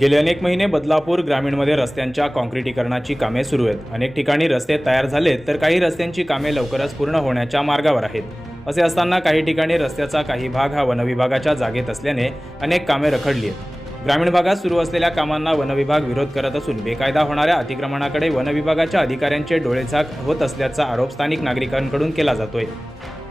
गेले अनेक महिने बदलापूर ग्रामीणमध्ये रस्त्यांच्या काँक्रिटीकरणाची कामे सुरू आहेत. अनेक ठिकाणी रस्ते तयार झालेत तर काही रस्त्यांची कामे लवकरच पूर्ण होण्याच्या मार्गावर आहेत. असे असताना काही ठिकाणी रस्त्याचा काही भाग हा वनविभागाच्या जागेत असल्याने अनेक कामे रखडली आहेत. ग्रामीण भागात सुरू असलेल्या कामांना वनविभाग विरोध करत असून बेकायदा होणाऱ्या अतिक्रमणाकडे वनविभागाच्या अधिकाऱ्यांचे डोळेझाक होत असल्याचा आरोप स्थानिक नागरिकांकडून केला जातोय.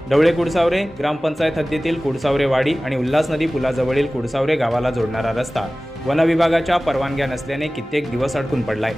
डवळे कुडसावरे ग्रामपंचायत हद्दीतील कुडसावरेवाडी आणि उल्हास नदी पुलाजवळील कुडसावरे गावाला जोडणारा रस्ता वनविभागाच्या परवानग्या नसल्याने कित्येक दिवस अडकून पडलाय.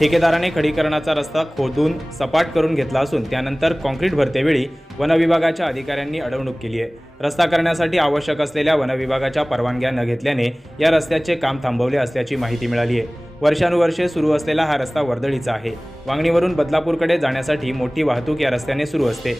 ठेकेदाराने खडीकरणाचा रस्ता खोदून सपाट करून घेतला असून त्यानंतर कॉन्क्रीट भरतेवेळी वनविभागाच्या अधिकाऱ्यांनी अडवणूक केली आहे. रस्ता करण्यासाठी आवश्यक असलेल्या वनविभागाच्या परवानग्या न घेतल्याने या रस्त्याचे काम थांबवले असल्याची माहिती मिळाली आहे. वर्षानुवर्षे सुरू असलेला हा रस्ता वर्दळीचा आहे. वांगणीवरून बदलापूरकडे जाण्यासाठी मोठी वाहतूक या रस्त्याने सुरू असते.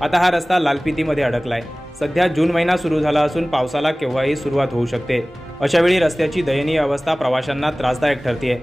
आता हा रस्ता लालपितीमध्ये अडकलाय. सध्या जून महिना सुरू झाला असून पावसाला केव्हाही सुरुवात होऊ शकते. अशावेळी रस्त्याची दयनीय अवस्था प्रवाशांना त्रासदायक ठरते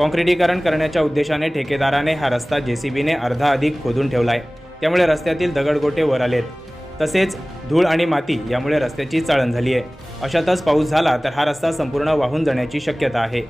काँक्रिटीकरण करण्याच्या उद्देशाने ठेकेदाराने हा रस्ता जेसीबीने अर्धा अधिक खोदून ठेवला आहे त्यामुळे रस्त्यातील दगडगोटे वर आलेत. तसेच धूळ आणि माती यामुळे रस्त्याची चाळण झाली आहे. अशातच पाऊस झाला तर हा रस्ता संपूर्ण वाहून जाण्याची शक्यता आहे.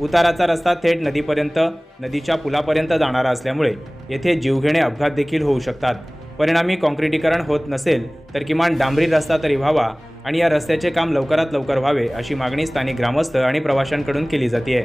उताराचा रस्ता थेट नदीपर्यंत नदीच्या पुलापर्यंत जाणारा असल्यामुळे येथे जीवघेणे अपघात देखील होऊ शकतात. परिणामी काँक्रिटीकरण होत नसेल तर किमान डांबरी रस्ता तरी व्हावा आणि या रस्त्याचे काम लवकरात लवकर व्हावे अशी मागणी स्थानिक ग्रामस्थ आणि प्रवाशांकडून केली जाते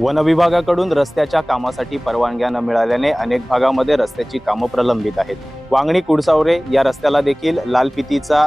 वन विभागाकडून रस्त्याच्या कामासाठी परवानग्या न मिळाल्याने अनेक भागामध्ये रस्त्याची कामं प्रलंबित आहेत. वांगणी कुडसावरे या रस्त्याला देखील लालपितीचा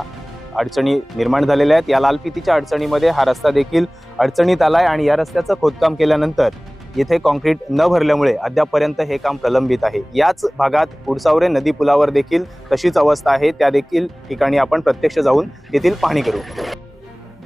अडचणी निर्माण झालेल्या आहेत. या लालपितीच्या अडचणीमध्ये हा रस्ता देखील अडचणीत आलाय आणि या रस्त्याचं खोदकाम केल्यानंतर येथे कॉन्क्रीट न भरल्यामुळे अद्यापपर्यंत हे काम प्रलंबित आहे. याच भागात कुडसावरे नदी पुलावर देखील तशीच अवस्था आहे. त्या देखील ठिकाणी आपण प्रत्यक्ष जाऊन तेथील पाहणी करू.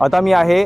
आता मी आहे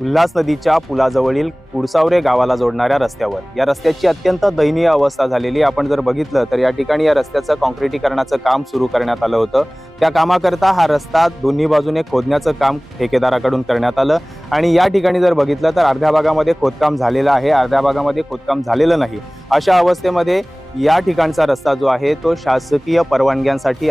उल्हास नदीच्या पुलाजवळील कुडसावरे गावाला जोडणाऱ्या रस्त्यावर. या रस्त्याची अत्यंत दयनीय अवस्था झालेली आपण जर बघितलं तर या ठिकाणी या रस्त्याचं कॉन्क्रिटीकरणाचं काम सुरू करण्यात आलं होतं. त्या कामाकरता हा रस्ता दोन्ही बाजूने खोदण्याचं काम ठेकेदाराकडून करण्यात आलं. आणि या ठिकाणी जर बघितलं तर अर्ध्या भागामध्ये खोदकाम झालेलं आहे. अर्ध्या भागामध्ये खोदकाम झालेलं नाही. अशा अवस्थेमध्ये या ठिकाणचा रस्ता जो आहे तो शासकीय परवानग्यांसाठी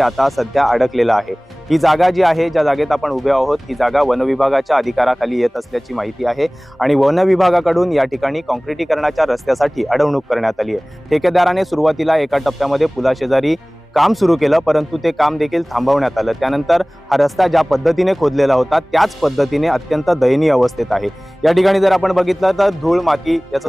आता सध्या अडकलेला आहे. ही जागा जी आहे ज्या जागेत आपण उभे आहोत ही जागा वनविभागाच्या अधिकाराखाली येत असल्याची माहिती आहे आणि वन विभागाकडून या ठिकाणी काँक्रिटीकरणाच्या रस्त्यासाठी अडवणूक करण्यात आली आहे. ठेकेदाराने सुरुवातीला एका टप्प्यामध्ये पुलाशेजारी काम सुरू केलं परंतु ते काम देखील थांबवण्यात आलं. त्यानंतर हा रस्ता ज्या पद्धतीने खोदलेला होता त्याच पद्धतीने अत्यंत दयनीय अवस्थेत आहे. या ठिकाणी जर आपण बघितलं तर धूळ माती याचं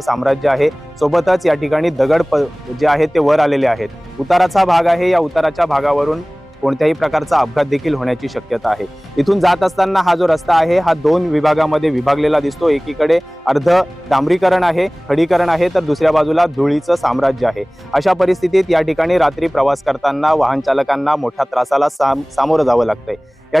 साम्राज्य आहे. सोबतच या ठिकाणी दगड प जे आहेत ते वर आलेले आहेत. उताराचा भाग आहे. या उताराच्या भागावरून कोणत्याही प्रकारचा अपघात देखील होण्याची शक्यता आहे. इथून जात असताना हा जो रस्ता आहे हा दोन विभागामध्ये विभागलेला दिसतो. एकीकडे अर्ध डांबरीकरण आहे खडीकरण आहे तर दुसऱ्या बाजूला धुळीचं साम्राज्य आहे. अशा परिस्थितीत या ठिकाणी रात्री प्रवास करताना वाहन चालकांना मोठ्या त्रासाला साम सामोरं जावं लागतंय. या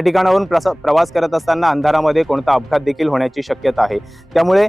ठिकाणावरून प्रवास करत असताना अंधारामध्ये कोणता अपघात देखील होण्याची शक्यता आहे. त्यामुळे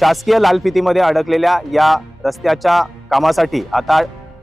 शासकीय लालफितीमध्ये अडकलेल्या या रस्त्याच्या कामासाठी आता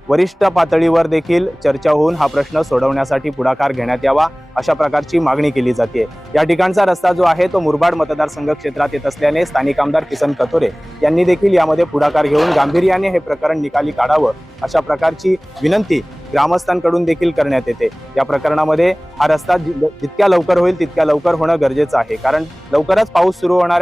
वरिष्ठ पातळीवर देखील चर्चा होऊन हा प्रश्न सोडवण्यासाठी पुढाकार घेण्यात यावा अशा प्रकारची मागणी केली जाते. या ठिकाणचा रस्ता जो आहे तो मुरबाड मतदारसंघ क्षेत्रात येत असल्याने स्थानिक आमदार किसन कथोरे यांनी देखील यामध्ये पुढाकार घेऊन गांभीर्याने हे प्रकरण निकाली काढावं अशा प्रकारची विनंती ग्रामस्थांकडून देखील करण्यात येते. या प्रकरणामध्ये हा रस्ता जितक्या लवकर होईल तितक्या लवकर होणं गरजेचं आहे. कारण लवकरच पाऊस सुरू होणार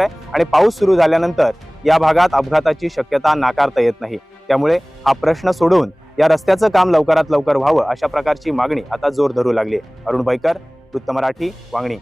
आहे आणि पाऊस सुरू झाल्यानंतर या भागात अपघाताची शक्यता नाकारता येत नाही. त्यामुळे हा प्रश्न सोडून या रस्त्याचं काम लवकरात लवकर व्हावं अशा प्रकारची मागणी आता जोर धरू लागली अरुण भयकर वृत्त Marathi Vangani.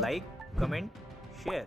Like comment share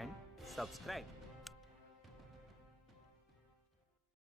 and subscribe.